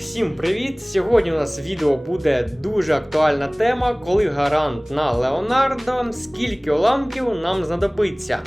Всім привіт! Сьогодні у нас відео буде дуже актуальна тема, коли гарант на Леонардо, скільки уламків нам знадобиться.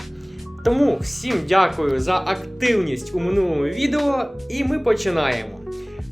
Тому всім дякую за активність у минулому відео, і ми починаємо.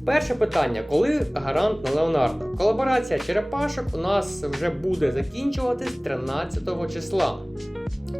Перше питання: коли гарант на Леонардо? Колаборація черепашок у нас вже буде закінчуватись 13 числа.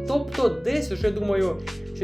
Тобто, десь уже думаю,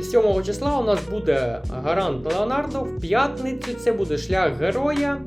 7 числа у нас буде гарант Леонардо. В п'ятницю це буде шлях героя.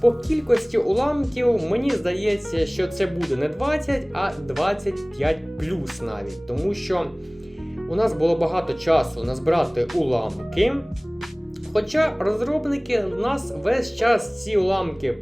По кількості уламків мені здається, що це буде не 20, а 25 плюс навіть. Тому що у нас було багато часу назбирати уламки. Хоча розробники в нас весь час ці уламки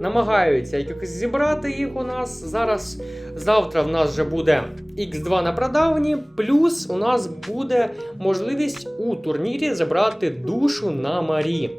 намагаються якось зібрати їх у нас. Зараз завтра в нас вже буде X2 на продавні, плюс у нас буде можливість у турнірі забрати душу на Марі.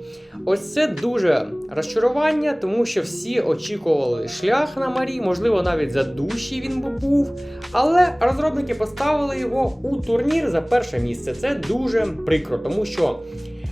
Ось це дуже розчарування, тому що всі очікували шлях на Марі, можливо, навіть за душі він би був. Але розробники поставили його у турнір за перше місце. Це дуже прикро, тому що.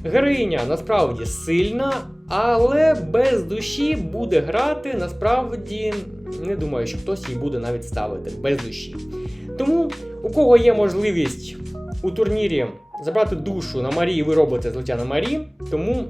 Героїня насправді сильна, але без душі буде грати. Насправді не думаю, що хтось її буде навіть ставити без душі. Тому у кого є можливість у турнірі забрати душу на Марі, і ви робите злиття на Марі, тому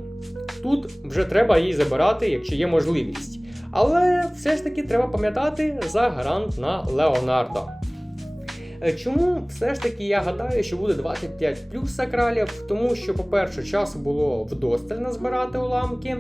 тут вже треба її забирати, якщо є можливість. Але все ж таки треба пам'ятати за гарант на Леонардо. Е, Чому все ж таки я гадаю, що буде 25 плюс сакралів? Тому що, по-перше, часу було вдосталь назбирати уламки.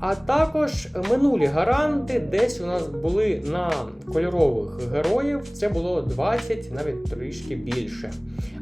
А також минулі гаранти десь у нас були на кольорових героїв. Це було 20, навіть трішки більше.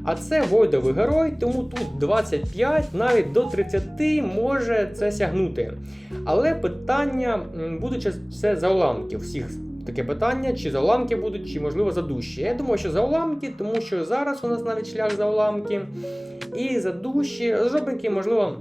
А це войдовий герой, тому тут 25, навіть до 30 може це сягнути. Але питання м, буде чи це за уламки всіх таке питання, чи за уламки будуть, чи можливо за душі. Я думаю, що за уламки, тому що зараз у нас навіть шлях за уламки. І за душі розробники, можливо,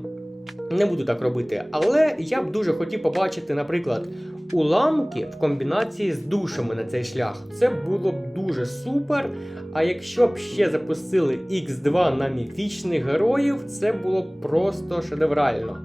не буду так робити. Але я б дуже хотів побачити, наприклад, уламки в комбінації з душами на цей шлях. Це було б дуже супер. А якщо б ще запустили X2 на міфічних героїв, це було б просто шедеврально.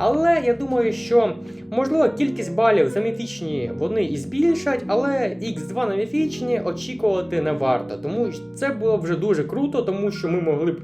Але я думаю, що можливо кількість балів за міфічні вони і збільшать, але X2 на міфічні очікувати не варто. Тому це було вже дуже круто, тому що ми могли б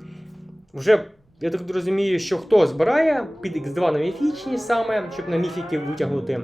вже. Я так розумію, що хто збирає під X2 на міфічні саме, щоб на міфіки витягнути.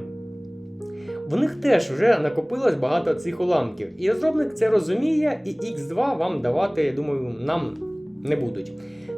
В них теж вже накопилось багато цих уламків. І розробник це розуміє, і X2 вам давати, я думаю, нам не будуть.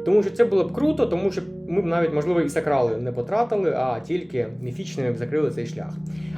Тому що це було б круто, тому що ми б навіть, можливо, і сакрали не потратили, а тільки міфічними б закрили цей шлях.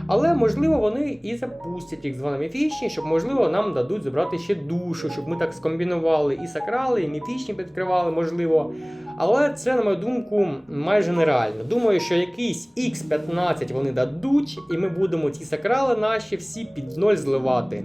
Але можливо вони і запустять їх на міфічні, щоб можливо нам дадуть забрати ще душу, щоб ми так скомбінували і сакрали, і міфічні підкривали, можливо. Але це, на мою думку, майже нереально. Думаю, що якийсь X15 вони дадуть, і ми будемо ці сакрали наші всі під ноль зливати.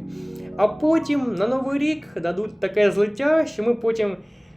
А потім на новий рік дадуть таке злиття, що ми потім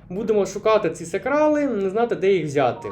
будемо шукати ці сакрали, не знати, де їх взяти.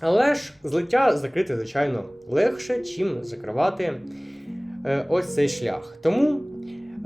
Але ж злиття закрити, звичайно, легше, чим закривати е, ось цей шлях. Тому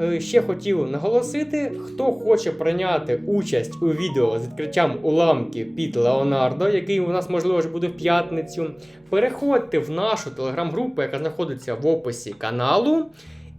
е, ще хотів наголосити, хто хоче прийняти участь у відео з відкриттям уламків під Леонардо, який у нас можливо буде в п'ятницю, переходьте в нашу телеграм-групу, яка знаходиться в описі каналу.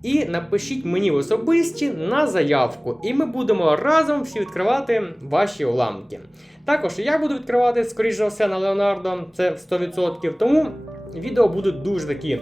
І напишіть мені особисті на заявку, і ми будемо разом всі відкривати ваші уламки. Також я буду відкривати, скоріш за все, на Леонардо, це 100%. Тому відео будуть дуже такі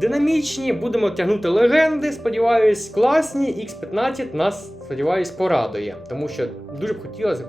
динамічні, будемо тягнути легенди. Сподіваюсь, класні. X15 нас, сподіваюсь, порадує. Тому що дуже б хотілося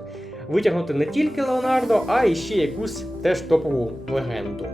витягнути не тільки Леонардо, а і ще якусь теж топову легенду.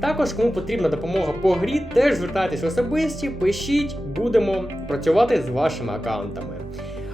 Також, кому потрібна допомога по грі, теж звертайтесь особисті, пишіть, будемо працювати з вашими аккаунтами.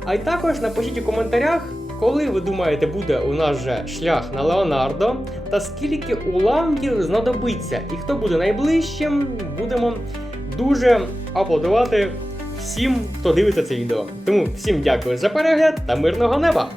А й також напишіть у коментарях, коли ви думаєте, буде у нас же шлях на Леонардо, та скільки уламків знадобиться, і хто буде найближчим, будемо дуже аплодувати всім, хто дивиться це відео. Тому всім дякую за перегляд та мирного неба!